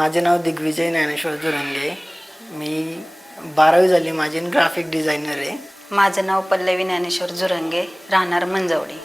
माझे नाव दिग्विजय ज्ञानेश्वर जुरंगे मी बारावी झाली माझी ग्राफिक डिझायनर आहे. माझं नाव पल्लवी ज्ञानेश्वर जुरंगे राहणार मंजवडी.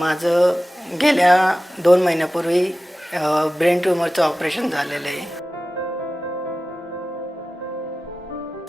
माझं गेल्या दोन महिन्यापूर्वी ब्रेन ट्युमरचं ऑपरेशन झालेलं आहे.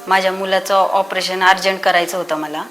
माझ्या मुलाचं ऑपरेशन अर्जंट करायचं होतं मला.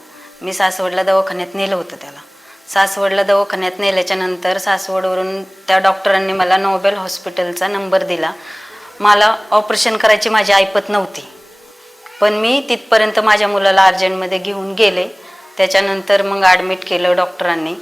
मी सासवडला दवाखान्यात नेलं होतं त्याला. सासवडला दवाखान्यात नेल्याच्या नंतर सासवडवरून त्या डॉक्टरांनी मला नोबेल हॉस्पिटलचा नंबर दिला. मला ऑपरेशन करायची माझी ऐपत नव्हती. पण मी तिथपर्यंत माझ्या मुलाला अर्जंटमध्ये घेऊन गेले. त्याच्यानंतर मग ॲडमिट केलं डॉक्टरांनी.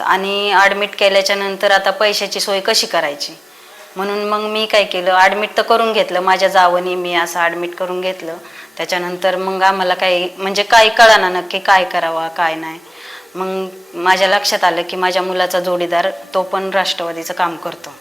आणि ॲडमिट केल्याच्यानंतर आता पैशाची सोय कशी करायची? म्हणून मग मी काय केलं? ॲडमिट तर करून घेतलं. माझ्या जावनी मी असं ॲडमिट करून घेतलं. त्याच्यानंतर मग आम्हाला काही म्हणजे काही कळाना नक्की काय करावं काय नाही. मग माझ्या लक्षात आलं की माझ्या मुलाचा जोडीदार तो पण राष्ट्रवादीचं काम करतो.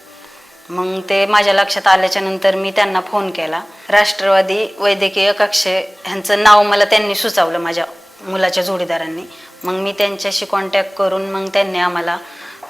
मग ते माझ्या लक्षात आल्याच्यानंतर मी त्यांना फोन केला. राष्ट्रवादी वैद्यकीय कक्ष ह्यांचं नाव मला त्यांनी सुचवलं माझ्या मुलाच्या जोडीदारांनी. मग मी त्यांच्याशी कॉन्टॅक्ट करून मग त्यांनी आम्हाला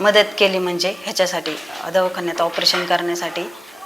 मदत केली म्हणजे ह्याच्यासाठी दवाखान्यात ऑपरेशन करण्यासाठी.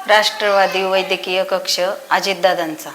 राष्ट्रवादी वैद्यकीय कक्ष अजितदादांचा.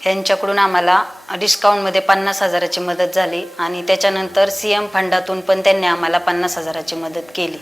ह्यांच्याकडून आम्हाला डिस्काउंटमध्ये पन्नास हजाराची मदत झाली आणि त्याच्यानंतर सी एम फंडातून पण त्यांनी आम्हाला पन्नास हजाराची मदत केली.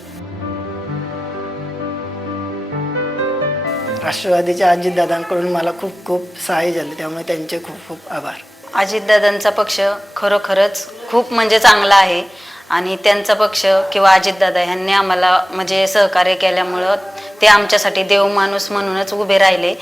राष्ट्रवादीच्या अजितदादांकडून मला खूप खूप सहाय्य झाले. त्यामुळे त्यांचे खूप खूप आभार. अजितदादांचा पक्ष खरोखरच खूप म्हणजे चांगला आहे. आणि त्यांचा पक्ष किंवा अजितदादा यांनी आम्हाला म्हणजे सहकार्य केल्यामुळं ते आमच्यासाठी देव माणूस म्हणूनच उभे राहिले.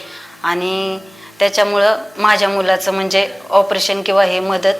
आणि त्याच्यामुळं माझ्या मुलाचं म्हणजे ऑपरेशन किंवा हे मदत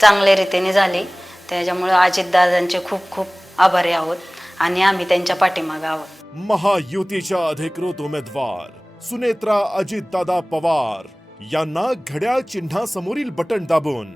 चांगल्या रीतीने झाली. त्याच्यामुळं अजितदादांचे खूप खूप आभारी आहोत आणि आम्ही त्यांच्या पाठीमागे आहोत. महायुतीच्या अधिकृत उमेदवार सुनेत्रा अजितदादा पवार यांना घड्याळ चिन्हासमोरील बटन दाबून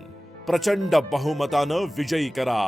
प्रचंड बहुमतानं विजयी करा.